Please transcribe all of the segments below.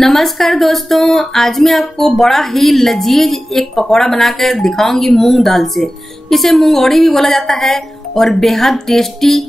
नमस्कार दोस्तों, आज मैं आपको बड़ा ही लजीज एक पकौड़ा बनाकर दिखाऊँगी मूंग दाल से। इसे मूंगौड़ी भी बोला जाता है और बेहद टेस्टी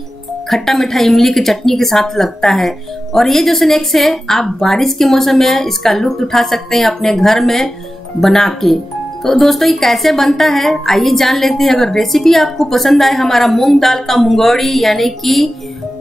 खट्टा मीठा इमली की चटनी के साथ लगता है। और ये जो स्नैक्स है, आप बारिश के मौसम में इसका लुत्फ उठा सकते हैं अपने घर में बना के। तो दोस्तों, ये कैसे बनता है, आइए जान लेते हैं। अगर रेसिपी आपको पसंद आए, हमारा मूंग दाल का मुंगौड़ी यानी कि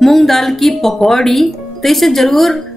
मूंग दाल की पकौड़ी तो इसे ज़रूर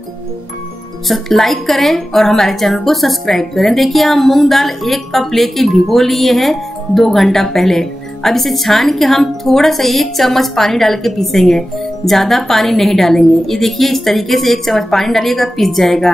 लाइक करें और हमारे चैनल को सब्सक्राइब करें। देखिए, हम मूंग दाल एक कप लेके भिगो लिए हैं दो घंटा पहले। अब इसे छान के हम थोड़ा सा एक चम्मच पानी डाल के पीसेंगे। ज़्यादा पानी नहीं डालेंगे। ये देखिए, इस तरीके से एक चम्मच पानी डालिएगा, पीस जाएगा।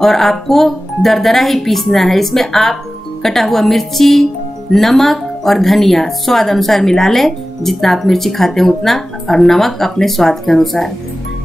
और आपको दरदरा ही पीसना है। इसमें आप कटा हुआ मिर्ची, नमक और धनिया स्वाद अनुसार मिला लें। जितना आप मिर्ची खाते हैं उतना, और नमक अपने स्वाद के अनुसार।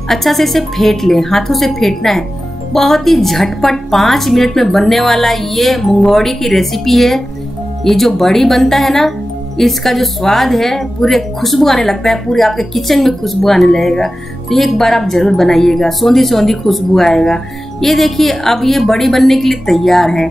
अच्छा से इसे फेंट लें। हाथों से फेंटना है। बहुत ही झटपट पाँच मिनट में बनने वाला ये मुंगौड़ी की रेसिपी है। ये जो बड़ी बनता है ना, इसका जो स्वाद है, पूरे खुशबू आने लगता है, पूरे आपके किचन में खुशबू आने लगेगा। तो एक बार आप ज़रूर बनाइएगा सौंधी सौंधी खुशबू आएगा। ये देखिए, अब ये बड़ी बनने के लिए तैयार है।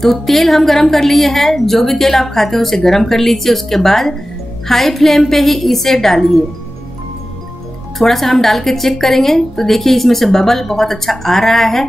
तो तेल हम गरम कर लिए हैं। जो भी तेल आप खाते हो, उसे गरम कर लीजिए। उसके बाद हाई फ्लेम पे ही इसे डालिए। थोड़ा सा हम डाल के चेक करेंगे। तो देखिए, इसमें से बबल बहुत अच्छा आ रहा है।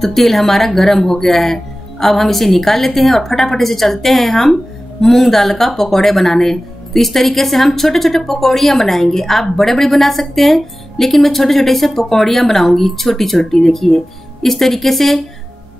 तो तेल हमारा गर्म हो गया है। अब हम इसे निकाल लेते हैं और फटाफट से चलते हैं हम मूंग दाल का पकौड़े बनाने। तो इस तरीके से हम छोटे छोटे पकौड़ियाँ बनाएँगे। आप बड़े बड़े बना सकते हैं, लेकिन मैं छोटे छोटे से पकौड़ियाँ बनाऊँगी छोटी छोटी देखिए। इस तरीके से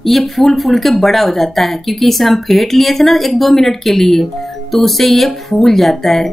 ये फूल फूल के बड़ा हो जाता है, क्योंकि इसे हम फेंट लिए थे ना एक दो मिनट के लिए तो उससे ये फूल जाता है।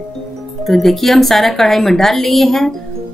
तो देखिए, हम सारा कढ़ाई में डाल लिए हैं।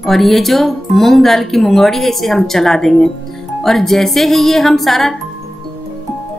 और ये जो मूंग दाल की मुंगौड़ी है, इसे हम चला देंगे। और जैसे ही ये हम सारा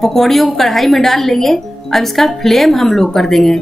पकौड़ियों को कढ़ाई में डाल लेंगे, अब इसका फ्लेम हम लो कर देंगे।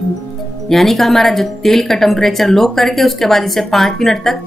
यानी कि हमारा जो तेल का टेम्परेचर लो करके उसके बाद इसे पाँच मिनट तक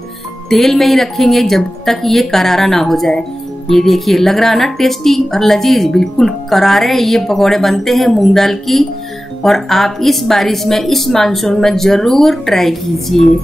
तेल में ही रखेंगे, जब तक ये करारा ना हो जाए। ये देखिए, लग रहा ना टेस्टी और लजीज, बिल्कुल करारे ये पकौड़े बनते हैं मूंग दाल की। और आप इस बारिश में, इस मानसून में ज़रूर ट्राई कीजिए।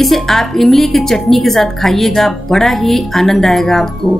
इसे आप इमली की चटनी के साथ खाइएगा, बड़ा ही आनंद आएगा आपको।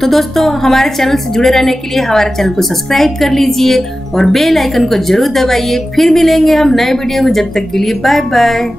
तो दोस्तों, हमारे चैनल से जुड़े रहने के लिए हमारे चैनल को सब्सक्राइब कर लीजिए और बेल आइकन को ज़रूर दबाइए। फिर मिलेंगे हम नए वीडियो में, जब तक के लिए बाय बाय